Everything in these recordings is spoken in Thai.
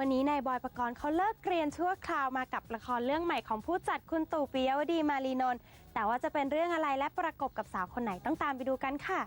วันนี้นายบอยประกรณ์เขาเลิกเรียนชั่วคราวมากับละครเรื่องใหม่ของผู้จัดคุณตู่ปิยวดีมารีนนท์แต่ว่าจะเป็นเรื่องอะไรและประกบกับสาวคนไหนต้องตามไปดูกันค่ะ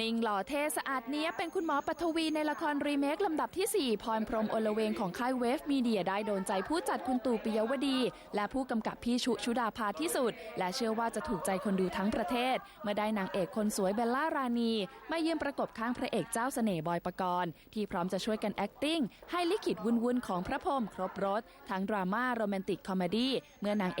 นิ่งหล่อเทสะอาดเนี้ยเป็นคุณหมอปฐวีในละครรีเมคลำดับที่ 4 พรพรมโอลเวงของค่ายเวฟมีเดียได้โดนใจผู้จัดคุณตู่ปิยวดี และผู้กำกับพี่ชุชุดาภาที่สุด และเชื่อว่าจะถูกใจคนดูทั้งประเทศ เมื่อได้นางเอกคนสวยเบลล่ารานีมายืนประกบข้างพระเอกเจ้าเสน่ห์บอยปกรณ์ ที่พร้อมจะช่วยกัน acting ให้ลิขิตวุ่นๆของพระพรหมครบรถทั้งดราม่าโรแมนติกคอมเมดี้เมื่อนางเ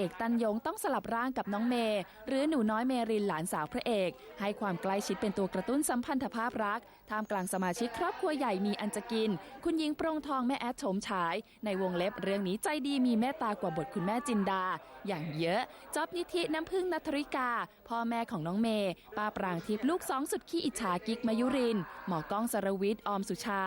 อกตันยงต้องสลับร่างกับน้องเมย์หรือหนูน้อยเมรินหลานสาวพระเอก ให้ความใกล้ชิดเป็นตัวกระตุ้นสัมพันธภาพรักท่ามกลางสมาชิกครอบครัวใหญ่มีอันจะกิน คุณหญิงโปรงทองแม่แอดโฉมฉาย ในวงเล็บเรื่องนี้ใจดีมีเมตตากว่าบทคุณแม่จินดา อย่างเยอะจ๊อบนิธิน้ำพึ่งนัทริกา พ่อแม่ของน้องเมย์ป้าปรางทิพย์ลูกสองสุดขี้อิจฉากิกมายุรินหมอก้องสรวิทย์ออมสุชา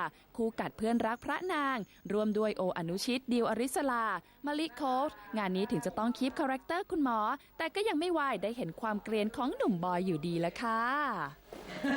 คู่กัดเพื่อนรักพระนาง รวมด้วยโออนุชิตดิวอริสลามาลิโคฟงานนี้ถึงจะต้องคีปคาแรคเตอร์คุณหมอ แต่ก็ยังไม่วายได้เห็นความเกรียนของหนุ่มบอยอยู่ดีละค่ะ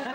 ลิ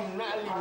งหน้าลิง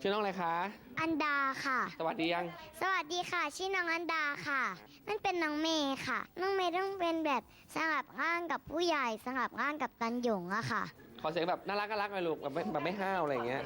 ชื่อน้องอะไรคะ อันดาค่ะ สวัสดียัง สวัสดีค่ะ ชื่อน้องอันดาค่ะ นั่นเป็นน้องเมย์ค่ะ น้องเมย์ต้องเป็นแบบสลับร่างกับผู้ใหญ่สลับร่างกับตันหยงอะค่ะ ขอเสียงแบบน่ารักน่ารักหน่อยลูกแบบไม่แบบไม่ห้าวอะไรอย่างเงี้ย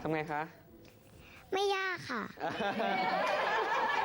ทำไงคะ ไม่ยากค่ะ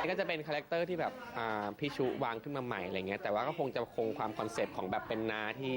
นี่ก็จะเป็นคาแรคเตอร์ที่แบบอ่าพี่ชุวางขึ้นมาใหม่อะไรเงี้ยแต่ว่าก็คงจะคงความคอนเซปต์ของแบบเป็นนาที่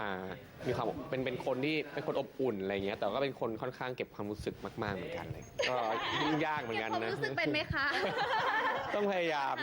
อ่ามีความเป็นเป็นคนที่เป็นคนอบอุ่นอะไรเงี้ยแต่ก็เป็นคนค่อนข้างเก็บความรู้สึกมาก ๆเหมือนกันเลยก็ยุ่งยากเหมือนกันนะ รู้สึกเป็นไหมคะ ต้องพยายาม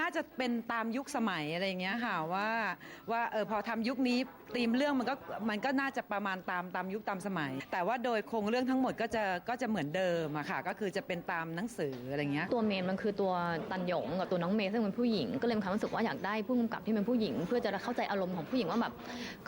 น่าจะเป็นตามยุคสมัยอะไรอย่างเงี้ยค่ะว่าว่าเออพอทำยุคนี้ธีมเรื่องมันก็มันก็น่าจะประมาณตามตามยุคตามสมัย แต่ว่าโดยโครงเรื่องทั้งหมดก็จะก็จะเหมือนเดิมอะค่ะ ก็คือจะเป็นตามหนังสืออะไรเงี้ยตัวเมนมันคือตัวตันหยงกับตัวน้องเมย์ซึ่งเป็นผู้หญิง ก็เลยมีความรู้สึกว่าอยากได้ผู้กำกับที่เป็นผู้หญิง เพื่อจะเข้าใจอารมณ์ของผู้หญิงว่าแบบ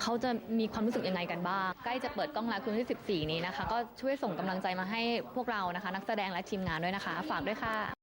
เขาจะมีความรู้สึกยังไงกันบ้าง ใกล้จะเปิดกล้องแล้วคืนที่ 14 นี้นะคะ ก็ช่วยส่งกำลังใจมาให้พวกเรานะคะ นักแสดงและทีมงานด้วยนะคะ ฝากด้วยค่ะ